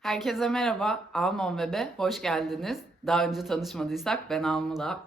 Herkese merhaba. Almon Web'e hoş geldiniz. Daha önce tanışmadıysak ben Almula.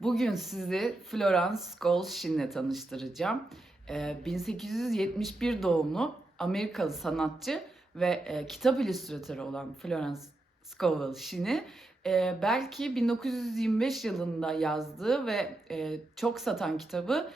Bugün sizi Florence Scoll Shinn'le tanıştıracağım. Ee, 1871 doğumlu Amerikalı sanatçı ve e, kitap illüstratörü olan Florence Scovel Shinn'i e, belki 1925 yılında yazdığı ve e, çok satan kitabı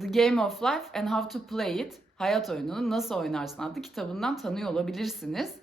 The Game of Life and How to Play It Hayat Oyununu Nasıl Oynarsın adlı kitabından tanıyor olabilirsiniz.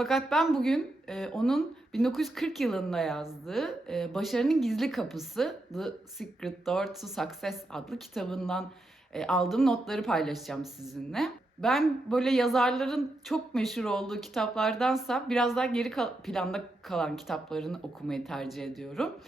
Fakat ben bugün e, onun 1940 yılında yazdığı e, Başarının Gizli Kapısı The Secret Door to Success adlı kitabından e, aldığım notları paylaşacağım sizinle. Ben böyle yazarların çok meşhur olduğu kitaplardansa biraz daha geri kal- planda kalan kitaplarını okumayı tercih ediyorum.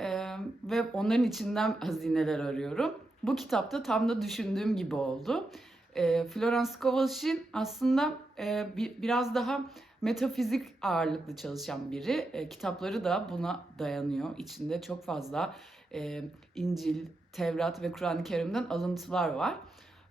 E, ve onların içinden hazineler arıyorum. Bu kitapta tam da düşündüğüm gibi oldu. E, Florence Scovel aslında e, bir, biraz daha metafizik ağırlıklı çalışan biri. E, kitapları da buna dayanıyor. İçinde çok fazla e, İncil, Tevrat ve Kur'an-ı Kerim'den alıntılar var.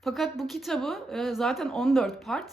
Fakat bu kitabı e, zaten 14 part,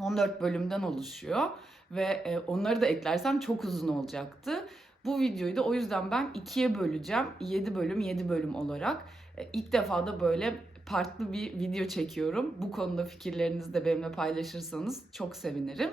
14 bölümden oluşuyor ve e, onları da eklersem çok uzun olacaktı. Bu videoyu da o yüzden ben ikiye böleceğim. 7 bölüm 7 bölüm olarak. E, ilk defa da böyle farklı bir video çekiyorum. Bu konuda fikirlerinizi de benimle paylaşırsanız çok sevinirim.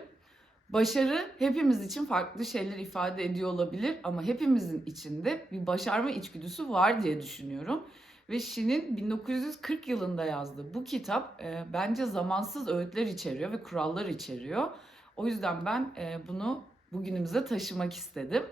Başarı hepimiz için farklı şeyler ifade ediyor olabilir ama hepimizin içinde bir başarma içgüdüsü var diye düşünüyorum. Ve Şin'in 1940 yılında yazdığı bu kitap e, bence zamansız öğütler içeriyor ve kurallar içeriyor. O yüzden ben e, bunu bugünümüze taşımak istedim.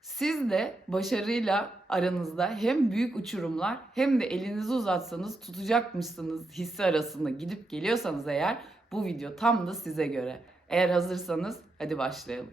Siz de başarıyla aranızda hem büyük uçurumlar hem de elinizi uzatsanız tutacakmışsınız hissi arasında gidip geliyorsanız eğer bu video tam da size göre. Eğer hazırsanız hadi başlayalım.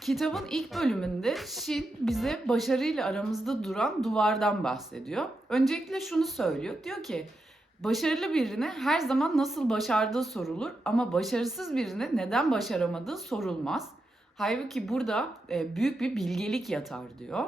Kitabın ilk bölümünde Shin bize başarıyla aramızda duran duvardan bahsediyor. Öncelikle şunu söylüyor. Diyor ki başarılı birine her zaman nasıl başardığı sorulur ama başarısız birine neden başaramadığı sorulmaz. Halbuki burada e, büyük bir bilgelik yatar diyor.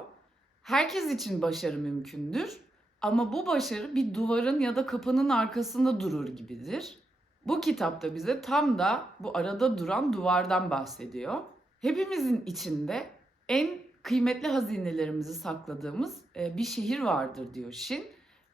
Herkes için başarı mümkündür ama bu başarı bir duvarın ya da kapının arkasında durur gibidir. Bu kitapta bize tam da bu arada duran duvardan bahsediyor. Hepimizin içinde en kıymetli hazinelerimizi sakladığımız e, bir şehir vardır diyor Şin.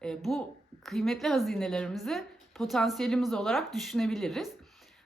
E, Bu kıymetli hazinelerimizi potansiyelimiz olarak düşünebiliriz.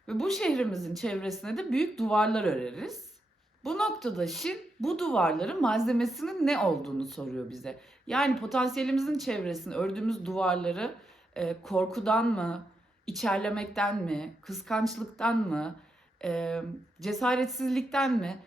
Ve bu şehrimizin çevresine de büyük duvarlar öreriz. Bu noktada Şin bu duvarların malzemesinin ne olduğunu soruyor bize. Yani potansiyelimizin çevresini ördüğümüz duvarları e, korkudan mı, içerlemekten mi, kıskançlıktan mı, e, cesaretsizlikten mi,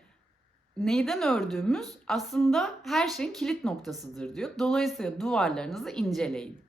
neyden ördüğümüz aslında her şeyin kilit noktasıdır diyor. Dolayısıyla duvarlarınızı inceleyin.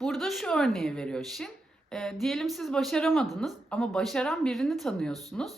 Burada şu örneği veriyor Şin. E, diyelim siz başaramadınız ama başaran birini tanıyorsunuz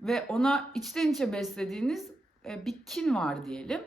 ve ona içten içe beslediğiniz bir kin var diyelim.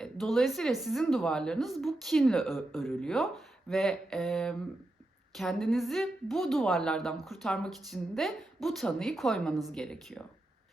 E, Dolayısıyla sizin duvarlarınız bu kinle örülüyor ve e, kendinizi bu duvarlardan kurtarmak için de bu tanıyı koymanız gerekiyor.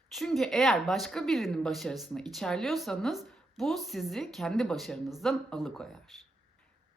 Çünkü eğer başka birinin başarısını içerliyorsanız bu sizi kendi başarınızdan alıkoyar.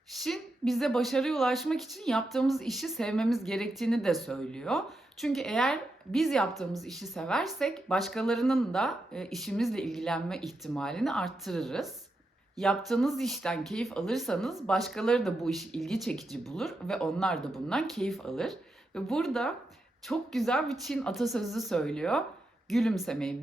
Şin bize başarıya ulaşmak için yaptığımız işi sevmemiz gerektiğini de söylüyor. Çünkü eğer biz yaptığımız işi seversek başkalarının da e, işimizle ilgilenme ihtimalini arttırırız. Yaptığınız işten keyif alırsanız başkaları da bu işi ilgi çekici bulur ve onlar da bundan keyif alır. Ve burada çok güzel bir Çin atasözü söylüyor. Gülümsemeyi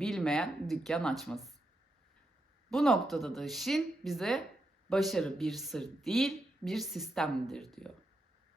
bilmeyen dükkan açmaz. Bu noktada da Şin bize başarı bir sır değil bir sistemdir diyor.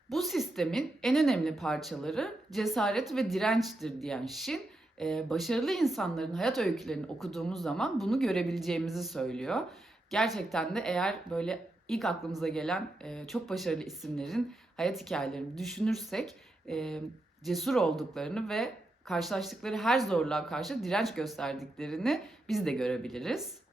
Bu sistemin en önemli parçaları cesaret ve dirençtir diyen Şin, e, başarılı insanların hayat öykülerini okuduğumuz zaman bunu görebileceğimizi söylüyor. Gerçekten de eğer böyle ilk aklımıza gelen e, çok başarılı isimlerin hayat hikayelerini düşünürsek e, cesur olduklarını ve karşılaştıkları her zorluğa karşı direnç gösterdiklerini biz de görebiliriz.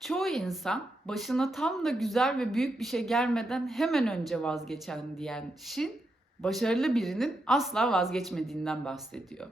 Çoğu insan başına tam da güzel ve büyük bir şey gelmeden hemen önce vazgeçen diyen Şin, başarılı birinin asla vazgeçmediğinden bahsediyor.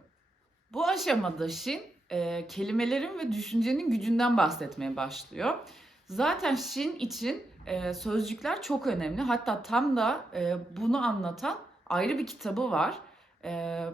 Bu aşamada Şin, e, kelimelerin ve düşüncenin gücünden bahsetmeye başlıyor. Zaten Şin için e, sözcükler çok önemli. Hatta tam da e, bunu anlatan ayrı bir kitabı var. E,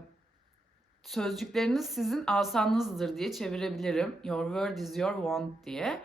sözcükleriniz sizin asanınızdır diye çevirebilirim. Your word is your want diye.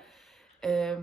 E,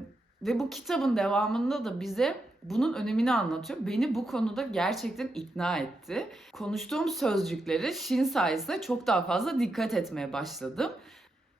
ve bu kitabın devamında da bize bunun önemini anlatıyor. Beni bu konuda gerçekten ikna etti. Konuştuğum sözcükleri Shin sayesinde çok daha fazla dikkat etmeye başladım.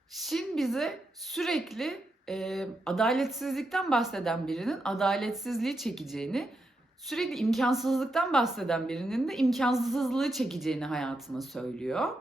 Shin bize sürekli e, adaletsizlikten bahseden birinin adaletsizliği çekeceğini, sürekli imkansızlıktan bahseden birinin de imkansızlığı çekeceğini hayatına söylüyor.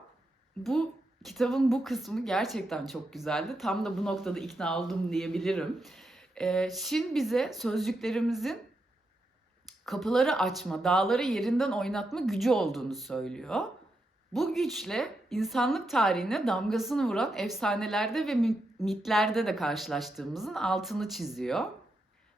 Bu kitabın bu kısmı gerçekten çok güzeldi. Tam da bu noktada ikna oldum diyebilirim. E, Shin bize sözcüklerimizin kapıları açma, dağları yerinden oynatma gücü olduğunu söylüyor. Bu güçle insanlık tarihine damgasını vuran efsanelerde ve mi- mitlerde de karşılaştığımızın altını çiziyor.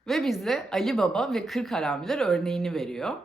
Ve bize Ali Baba ve Kırk Haramiler örneğini veriyor.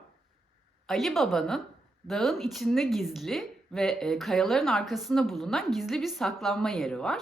Ali Baba'nın dağın içinde gizli ve e, kayaların arkasında bulunan gizli bir saklanma yeri var.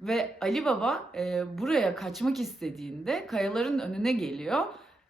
Ve Ali Baba e, buraya kaçmak istediğinde kayaların önüne geliyor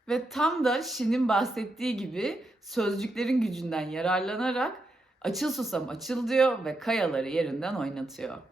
ve tam da Şin'in bahsettiği gibi sözcüklerin gücünden yararlanarak açıl susam açıl diyor ve kayaları yerinden oynatıyor.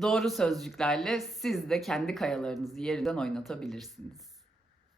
Doğru sözcüklerle siz de kendi kayalarınızı yerinden oynatabilirsiniz.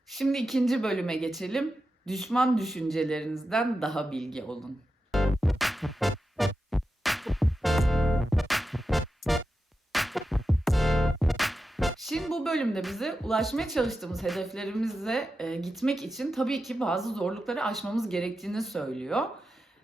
Şimdi ikinci bölüme geçelim. Düşman düşüncelerinizden daha bilgi olun. Şimdi bu bölümde bize ulaşmaya çalıştığımız hedeflerimize e, gitmek için tabii ki bazı zorlukları aşmamız gerektiğini söylüyor.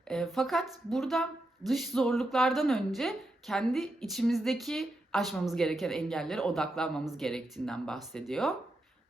E, fakat burada dış zorluklardan önce kendi içimizdeki aşmamız gereken engellere odaklanmamız gerektiğinden bahsediyor.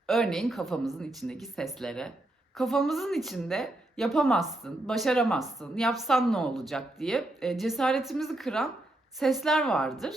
Örneğin kafamızın içindeki seslere. Kafamızın içinde yapamazsın, başaramazsın, yapsan ne olacak diye e, cesaretimizi kıran sesler vardır.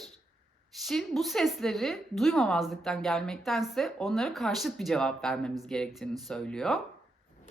Şin bu sesleri duymamazlıktan gelmektense onlara karşıt bir cevap vermemiz gerektiğini söylüyor.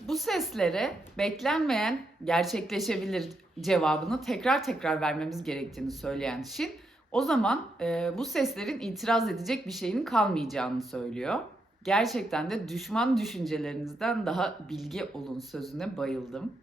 Bu seslere beklenmeyen gerçekleşebilir cevabını tekrar tekrar vermemiz gerektiğini söyleyen Şin o zaman e, bu seslerin itiraz edecek bir şeyin kalmayacağını söylüyor. Gerçekten de düşman düşüncelerinizden daha bilgi olun sözüne bayıldım.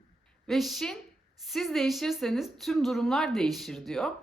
Ve Şin siz değişirseniz tüm durumlar değişir diyor.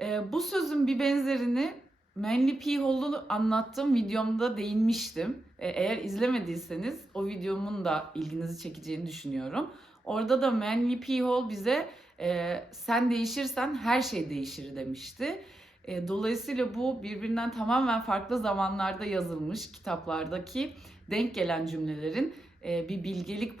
Ee, bu sözün bir benzerini Manly P. Hall'u anlattığım videomda değinmiştim. Ee, eğer izlemediyseniz o videomun da ilginizi çekeceğini düşünüyorum. Orada da Manly P. Hall bize e, sen değişirsen her şey değişir demişti. E, dolayısıyla bu birbirinden tamamen farklı zamanlarda yazılmış kitaplardaki denk gelen cümlelerin e, bir bilgelik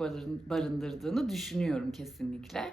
barın- barındırdığını düşünüyorum kesinlikle.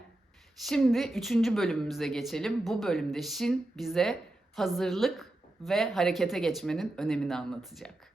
Şimdi üçüncü bölümümüze geçelim. Bu bölümde Şin bize hazırlık ve harekete geçmenin önemini anlatacak.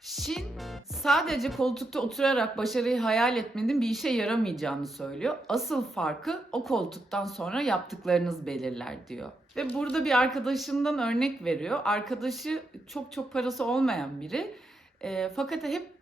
Şin sadece koltukta oturarak başarıyı hayal etmenin bir işe yaramayacağını söylüyor. Asıl farkı o koltuktan sonra yaptıklarınız belirler diyor. Ve burada bir arkadaşından örnek veriyor. Arkadaşı çok çok parası olmayan biri. E, fakat hep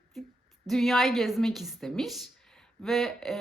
dünyayı gezmek istemiş ve e,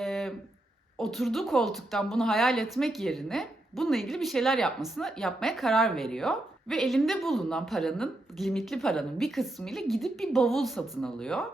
oturduğu koltuktan bunu hayal etmek yerine bununla ilgili bir şeyler yapmasını yapmaya karar veriyor ve elinde bulunan paranın limitli paranın bir kısmıyla gidip bir bavul satın alıyor.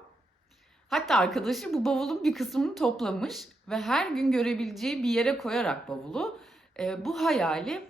Hatta arkadaşı bu bavulun bir kısmını toplamış ve her gün görebileceği bir yere koyarak bavulu e, bu hayali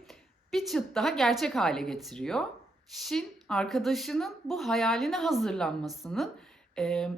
bir çıt daha gerçek hale getiriyor. Shin arkadaşının bu hayaline hazırlanmasının e,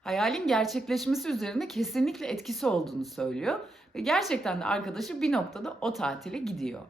hayalin gerçekleşmesi üzerinde kesinlikle etkisi olduğunu söylüyor. Ve gerçekten de arkadaşı bir noktada o tatile gidiyor.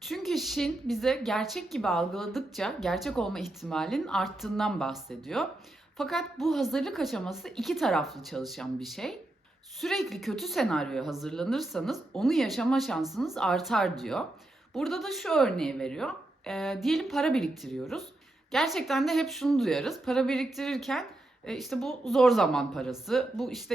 Çünkü Shin bize gerçek gibi algıladıkça gerçek olma ihtimalinin arttığından bahsediyor. Fakat bu hazırlık aşaması iki taraflı çalışan bir şey. Sürekli kötü senaryoya hazırlanırsanız onu yaşama şansınız artar diyor. Burada da şu örneği veriyor. E, diyelim para biriktiriyoruz. Gerçekten de hep şunu duyarız. Para biriktirirken e, işte bu zor zaman parası, bu işte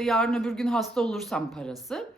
yarın öbür gün hasta olursam parası.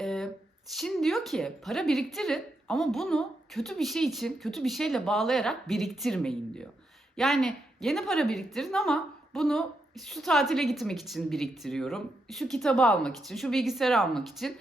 E, şimdi diyor ki para biriktirin ama bunu kötü bir şey için, kötü bir şeyle bağlayarak biriktirmeyin diyor. Yani yeni para biriktirin ama bunu şu tatile gitmek için biriktiriyorum, şu kitabı almak için, şu bilgisayarı almak için.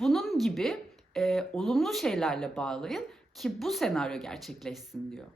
Bunun gibi e, olumlu şeylerle bağlayın ki bu senaryo gerçekleşsin diyor.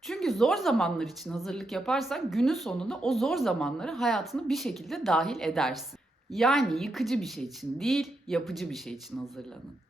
Çünkü zor zamanlar için hazırlık yaparsan günün sonunda o zor zamanları hayatına bir şekilde dahil edersin. Yani yıkıcı bir şey için değil, yapıcı bir şey için hazırlanın.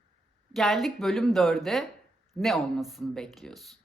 Geldik bölüm 4'e. Ne olmasını bekliyorsun?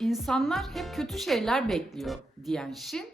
İnsanlar hep kötü şeyler bekliyor diyen Şin,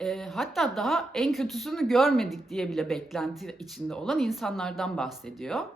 e, hatta daha en kötüsünü görmedik diye bile beklenti içinde olan insanlardan bahsediyor.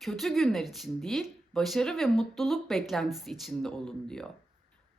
Kötü günler için değil, başarı ve mutluluk beklentisi içinde olun diyor.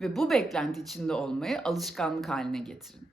Ve bu beklenti içinde olmayı alışkanlık haline getirin.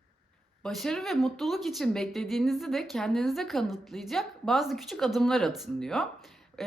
Başarı ve mutluluk için beklediğinizi de kendinize kanıtlayacak bazı küçük adımlar atın diyor.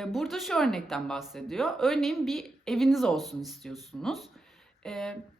Burada şu örnekten bahsediyor. Örneğin bir eviniz olsun istiyorsunuz.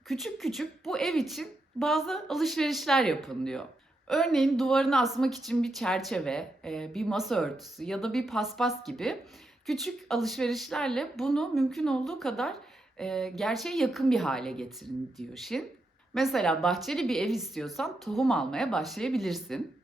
Küçük küçük bu ev için bazı alışverişler yapın diyor. Örneğin duvarına asmak için bir çerçeve, e, bir masa örtüsü ya da bir paspas gibi küçük alışverişlerle bunu mümkün olduğu kadar e, gerçeğe yakın bir hale getirin diyor Şin. Mesela bahçeli bir ev istiyorsan tohum almaya başlayabilirsin.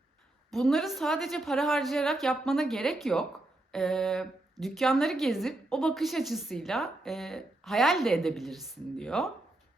Bunları sadece para harcayarak yapmana gerek yok. E, dükkanları gezip o bakış açısıyla e, hayal de edebilirsin diyor.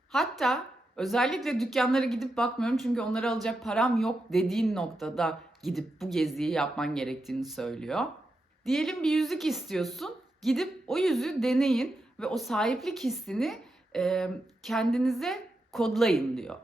Hatta özellikle dükkanlara gidip bakmıyorum çünkü onları alacak param yok dediğin noktada gidip bu geziyi yapman gerektiğini söylüyor. Diyelim bir yüzük istiyorsun. Gidip o yüzüğü deneyin ve o sahiplik hissini e, kendinize kodlayın diyor.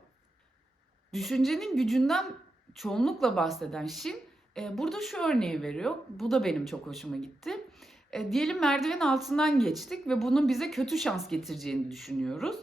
Düşüncenin gücünden çoğunlukla bahseden Şin e, burada şu örneği veriyor. Bu da benim çok hoşuma gitti. E, diyelim merdiven altından geçtik ve bunun bize kötü şans getireceğini düşünüyoruz.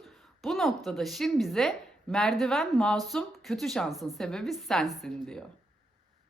Bu noktada Şin bize merdiven masum kötü şansın sebebi sensin diyor.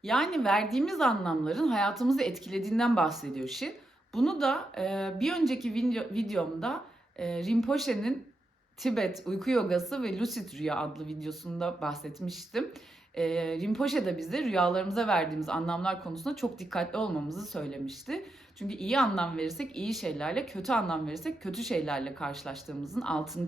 Yani verdiğimiz anlamların hayatımızı etkilediğinden bahsediyor Şin. Bunu da e, bir önceki video, videomda e, Rinpoche'nin Tibet uyku yogası ve lucid rüya adlı videosunda bahsetmiştim. E, Rinpoche de bize rüyalarımıza verdiğimiz anlamlar konusunda çok dikkatli olmamızı söylemişti. Çünkü iyi anlam verirsek iyi şeylerle, kötü anlam verirsek kötü şeylerle karşılaştığımızın altını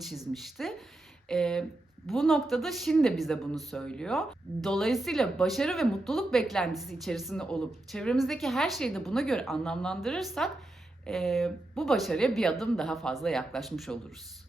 çizmişti. Ee, bu noktada Şin de bize bunu söylüyor. Dolayısıyla başarı ve mutluluk beklentisi içerisinde olup çevremizdeki her şeyi de buna göre anlamlandırırsak e, bu başarıya bir adım daha fazla yaklaşmış oluruz.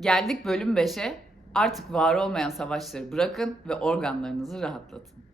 Geldik bölüm 5'e. Artık var olmayan savaşları bırakın ve organlarınızı rahatlatın.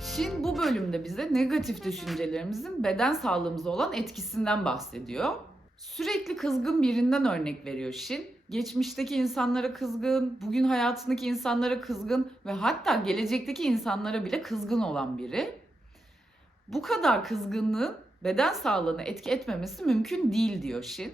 Şin bu bölümde bize negatif düşüncelerimizin beden sağlığımıza olan etkisinden bahsediyor. Sürekli kızgın birinden örnek veriyor Şin. Geçmişteki insanlara kızgın, bugün hayatındaki insanlara kızgın ve hatta gelecekteki insanlara bile kızgın olan biri. Bu kadar kızgınlığın beden sağlığına etki etmemesi mümkün değil diyor Şin.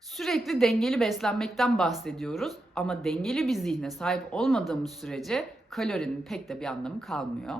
Sürekli dengeli beslenmekten bahsediyoruz ama dengeli bir zihne sahip olmadığımız sürece kalorinin pek de bir anlamı kalmıyor.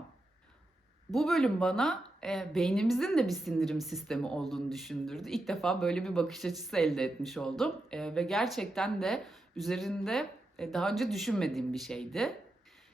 Bu bölüm bana e, beynimizin de bir sindirim sistemi olduğunu düşündürdü. İlk defa böyle bir bakış açısı elde etmiş oldum E, ve gerçekten de üzerinde e, daha önce düşünmediğim bir şeydi.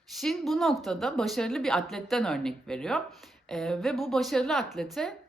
Şin bu noktada başarılı bir atletten örnek veriyor E, ve bu başarılı atlete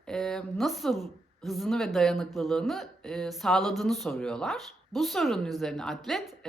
nasıl hızını ve dayanıklılığını sağladığını soruyorlar. Bu sorunun üzerine atlet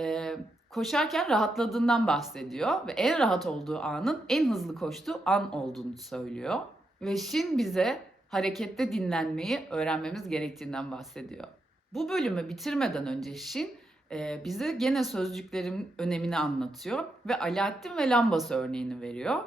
koşarken rahatladığından bahsediyor ve en rahat olduğu anın en hızlı koştuğu an olduğunu söylüyor. Ve Şin bize harekette dinlenmeyi öğrenmemiz gerektiğinden bahsediyor. Bu bölümü bitirmeden önce e, bize gene sözcüklerin önemini anlatıyor ve Alaaddin ve lambası örneğini veriyor.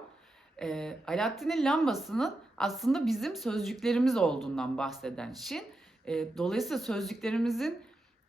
E, Alaaddin'in lambasının aslında bizim sözcüklerimiz olduğundan bahseden Şin. E, dolayısıyla sözcüklerimizin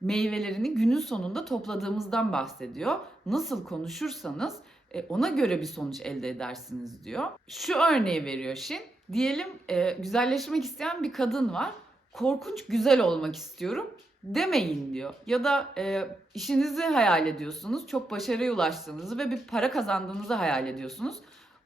meyvelerini günün sonunda topladığımızdan bahsediyor. Nasıl konuşursanız e, ona göre bir sonuç elde edersiniz diyor. Şu örneği veriyor Şin. Diyelim e, güzelleşmek isteyen bir kadın var. Korkunç güzel olmak istiyorum demeyin diyor. Ya da e, işinizi hayal ediyorsunuz, çok başarıya ulaştığınızı ve bir para kazandığınızı hayal ediyorsunuz.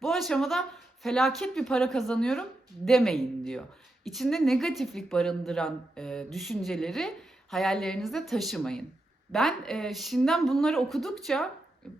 Bu aşamada felaket bir para kazanıyorum demeyin diyor. İçinde negatiflik barındıran e, düşünceleri hayallerinizde taşımayın. Ben e, şimdiden bunları okudukça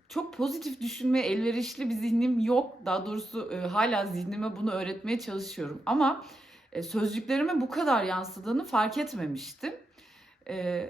çok pozitif düşünmeye elverişli bir zihnim yok. Daha doğrusu e, hala zihnime bunu öğretmeye çalışıyorum. Ama e, sözcüklerime bu kadar yansıdığını fark etmemiştim. E,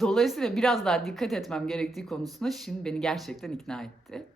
Dolayısıyla biraz daha dikkat etmem gerektiği konusunda Şin beni gerçekten ikna etti.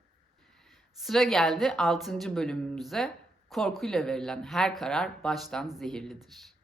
Sıra geldi 6. bölümümüze. Korkuyla verilen her karar baştan zehirlidir.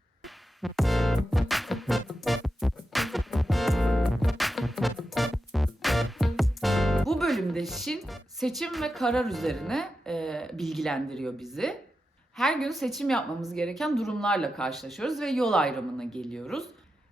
Bu bölümde Şin seçim ve karar üzerine e, bilgilendiriyor bizi. Her gün seçim yapmamız gereken durumlarla karşılaşıyoruz ve yol ayrımına geliyoruz.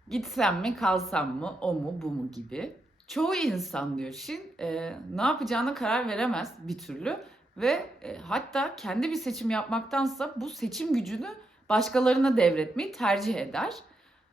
Gitsem mi, kalsam mı, o mu, bu mu gibi. Çoğu insan diyor Şin, e, ne yapacağına karar veremez bir türlü ve e, hatta kendi bir seçim yapmaktansa bu seçim gücünü başkalarına devretmeyi tercih eder.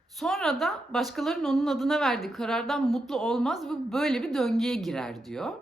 Sonra da başkalarının onun adına verdiği karardan mutlu olmaz ve böyle bir döngüye girer diyor.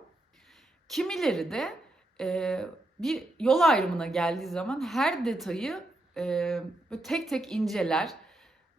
Kimileri de e, bir yol ayrımına geldiği zaman her detayı e, tek tek inceler.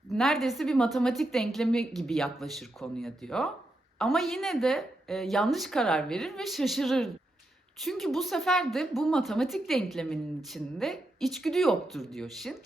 Neredeyse bir matematik denklemi gibi yaklaşır konuya diyor. Ama yine de e, yanlış karar verir ve şaşırır. Çünkü bu sefer de bu matematik denkleminin içinde içgüdü yoktur diyor Şin.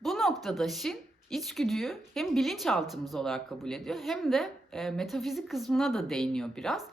Bu noktada Şin içgüdüyü hem bilinçaltımız olarak kabul ediyor hem de e, metafizik kısmına da değiniyor biraz.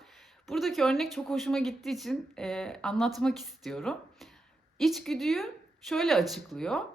Buradaki örnek çok hoşuma gittiği için e, anlatmak istiyorum. İçgüdüyü şöyle açıklıyor.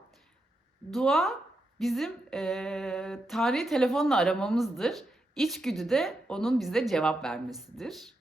Dua bizim e, tarihi telefonla aramamızdır. İçgüdü de onun bize cevap vermesidir.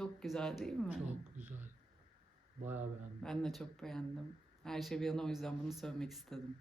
Çok güzel değil mi? Çok güzel. Bayağı beğendim. Ben de çok beğendim. Her şey bir yana o yüzden bunu söylemek istedim.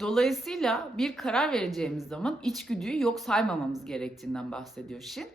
Dolayısıyla bir karar vereceğimiz zaman içgüdüyü yok saymamamız gerektiğinden bahsediyor Şin.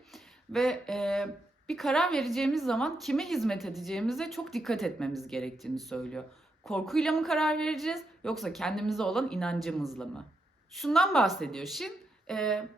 Ve e, bir karar vereceğimiz zaman kime hizmet edeceğimize çok dikkat etmemiz gerektiğini söylüyor. Korkuyla mı karar vereceğiz yoksa kendimize olan inancımızla mı? Şundan bahsediyor Şin. E,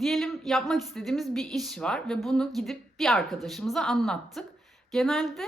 diyelim yapmak istediğimiz bir iş var ve bunu gidip bir arkadaşımıza anlattık. Genelde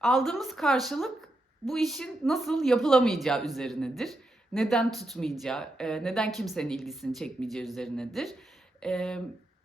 aldığımız karşılık bu işin nasıl yapılamayacağı üzerinedir. Neden tutmayacağı, e, neden kimsenin ilgisini çekmeyeceği üzerinedir. E,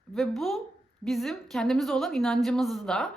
ve bu bizim kendimize olan inancımızı da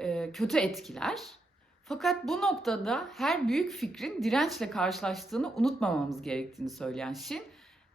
e, kötü etkiler. Fakat bu noktada her büyük fikrin dirençle karşılaştığını unutmamamız gerektiğini söyleyen Şin,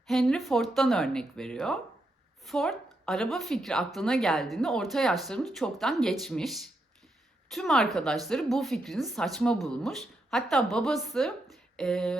Henry Ford'dan örnek veriyor. Ford, araba fikri aklına geldiğinde orta yaşlarını çoktan geçmiş. Tüm arkadaşları bu fikrini saçma bulmuş. Hatta babası e,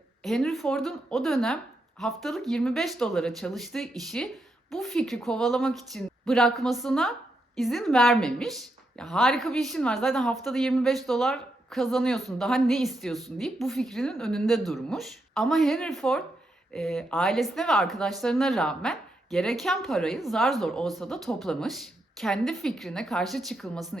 Henry Ford'un o dönem haftalık 25 dolara çalıştığı işi bu fikri kovalamak için bırakmasına izin vermemiş. Ya harika bir işin var. Zaten haftada 25 dolar kazanıyorsun. Daha ne istiyorsun deyip bu fikrinin önünde durmuş. Ama Henry Ford e, ailesine ve arkadaşlarına rağmen gereken parayı zar zor olsa da toplamış. Kendi fikrine karşı çıkılmasına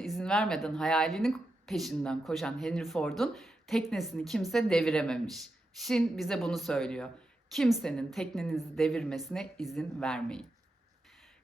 izin vermeden hayalinin peşinden koşan Henry Ford'un teknesini kimse devirememiş. Şin bize bunu söylüyor. Kimsenin teknenizi devirmesine izin vermeyin.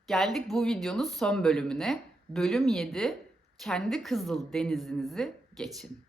Geldik bu videonun son bölümüne. Bölüm 7. Kendi kızıl denizinizi geçin.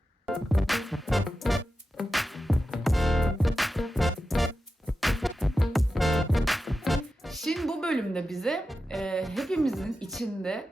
Bölümde bize e, hepimizin içinde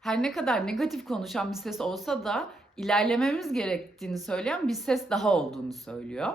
her ne kadar negatif konuşan bir ses olsa da ilerlememiz gerektiğini söyleyen bir ses daha olduğunu söylüyor.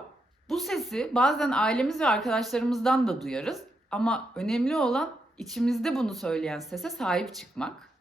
Bu sesi bazen ailemiz ve arkadaşlarımızdan da duyarız ama önemli olan içimizde bunu söyleyen sese sahip çıkmak.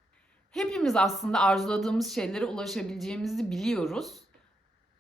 Hepimiz aslında arzuladığımız şeylere ulaşabileceğimizi biliyoruz.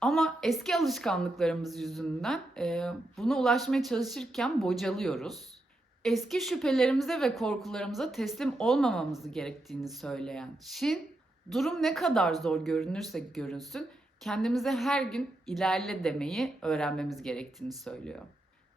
Ama eski alışkanlıklarımız yüzünden e, buna ulaşmaya çalışırken bocalıyoruz. Eski şüphelerimize ve korkularımıza teslim olmamamızı gerektiğini söyleyen Şin, durum ne kadar zor görünürse görünsün kendimize her gün ilerle demeyi öğrenmemiz gerektiğini söylüyor.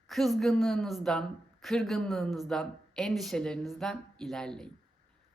Kızgınlığınızdan, kırgınlığınızdan, endişelerinizden ilerleyin.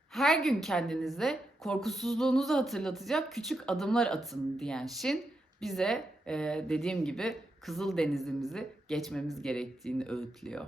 Her gün kendinize korkusuzluğunuzu hatırlatacak küçük adımlar atın diyen Şin bize dediğim gibi Kızıl Denizimizi geçmemiz gerektiğini öğütlüyor.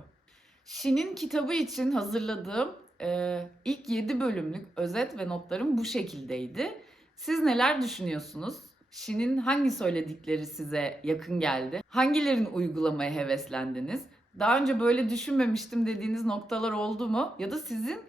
Şin'in kitabı için hazırladığım e, ilk 7 bölümlük özet ve notlarım bu şekildeydi. Siz neler düşünüyorsunuz? Şin'in hangi söyledikleri size yakın geldi? Hangilerini uygulamaya heveslendiniz? Daha önce böyle düşünmemiştim dediğiniz noktalar oldu mu? Ya da sizin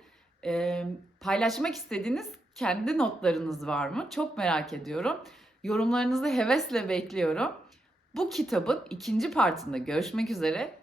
e, paylaşmak istediğiniz kendi notlarınız var mı? Çok merak ediyorum. Yorumlarınızı hevesle bekliyorum. Bu kitabın ikinci partında görüşmek üzere.